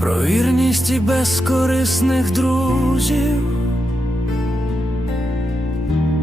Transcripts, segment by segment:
Про вірність і безкорисних друзів,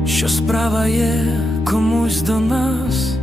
що справа є комусь до нас,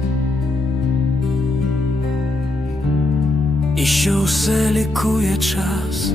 і що усе лікує час.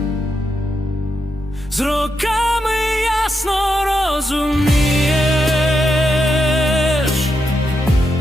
З роками ясно розумієш,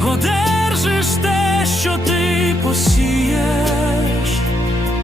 одержиш те,